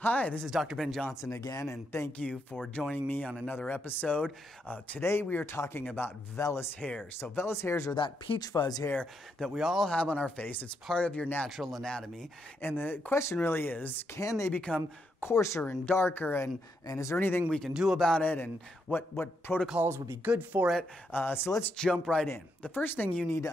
Hi, this is Dr. Ben Johnson again, and thank you for joining me on another episode. Uh, today we are talking about vellus hairs. So, vellus hairs are that peach fuzz hair that we all have on our face. It's part of your natural anatomy. And the question really is can they become coarser and darker and, and is there anything we can do about it and what, what protocols would be good for it? Uh, so let's jump right in. The first thing you need to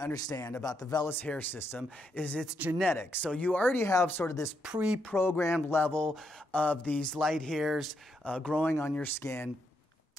understand about the vellus hair system is its genetics. So you already have sort of this pre-programmed level of these light hairs uh, growing on your skin.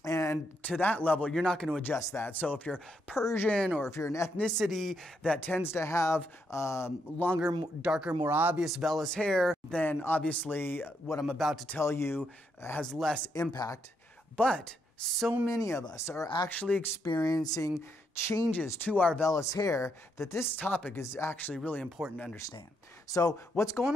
And to that level, you're not going to adjust that. So if you're Persian or if you're an ethnicity that tends to have um, longer, darker, more obvious vellus hair, then obviously what I'm about to tell you has less impact. But so many of us are actually experiencing changes to our vellus hair that this topic is actually really important to understand. So what's going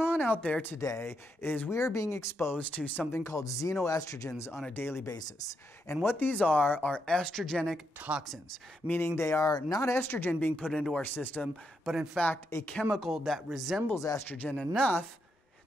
on out there today is we are being exposed to something called xenoestrogens on a daily basis. And what these are are estrogenic toxins, meaning they are not estrogen being put into our system, but in fact a chemical that resembles estrogen enough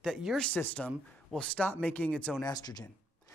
that your system will stop making its own estrogen.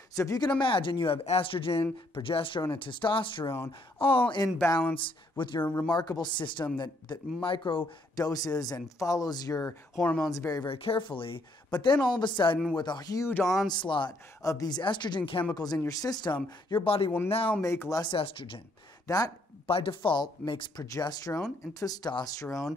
So if you can imagine, you have estrogen, progesterone, and testosterone all in balance with your remarkable system that, that micro doses and follows your hormones very, very carefully. But then all of a sudden, with a huge onslaught of these estrogen chemicals in your system, your body will now make less estrogen. That, by default, makes progesterone and testosterone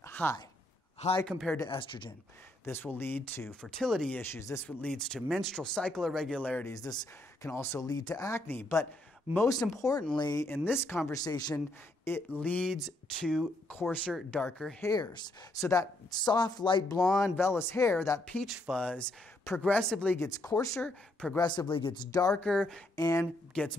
high, high compared to estrogen. This will lead to fertility issues. This leads to menstrual cycle irregularities. This can also lead to acne. But most importantly, in this conversation, it leads to coarser, darker hairs. So that soft, light blonde, vellus hair, that peach fuzz, progressively gets coarser, progressively gets darker, and gets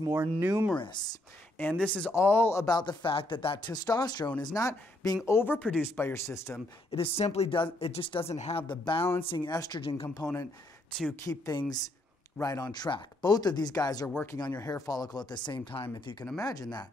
more numerous. And this is all about the fact that that testosterone is not being overproduced by your system. It is simply does it just doesn't have the balancing estrogen component to keep things right on track. Both of these guys are working on your hair follicle at the same time, if you can imagine that.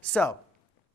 So,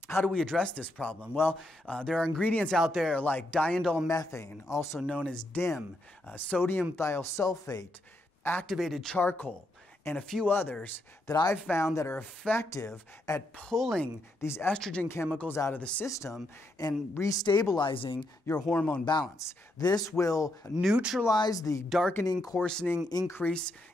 how do we address this problem? Well, uh, there are ingredients out there like diindolylmethane, also known as DIM, uh, sodium thiosulfate, activated charcoal and a few others that I've found that are effective at pulling these estrogen chemicals out of the system and restabilizing your hormone balance. This will neutralize the darkening, coarsening increase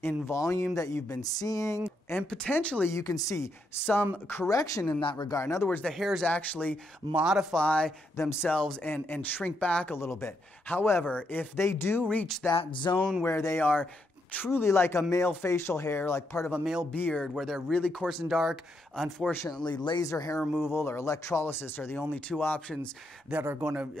in volume that you've been seeing, and potentially you can see some correction in that regard. In other words, the hairs actually modify themselves and, and shrink back a little bit. However, if they do reach that zone where they are truly like a male facial hair, like part of a male beard, where they're really coarse and dark. Unfortunately, laser hair removal or electrolysis are the only two options that are going to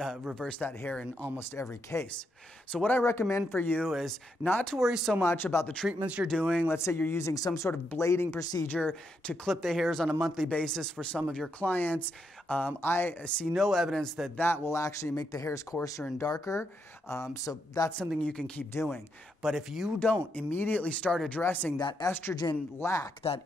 uh, reverse that hair in almost every case. So, what I recommend for you is not to worry so much about the treatments you're doing. Let's say you're using some sort of blading procedure to clip the hairs on a monthly basis for some of your clients. Um, I see no evidence that that will actually make the hairs coarser and darker. Um, so that's something you can keep doing. But if you don't immediately start addressing that estrogen lack, that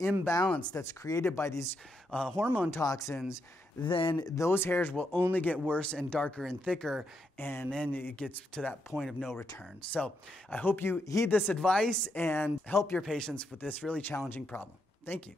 imbalance that's created by these uh, hormone toxins, then those hairs will only get worse and darker and thicker, and then it gets to that point of no return. So I hope you heed this advice and help your patients with this really challenging problem. Thank you.